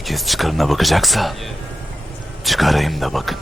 Herkes çıkarına bakacaksa çıkarayım da bakın.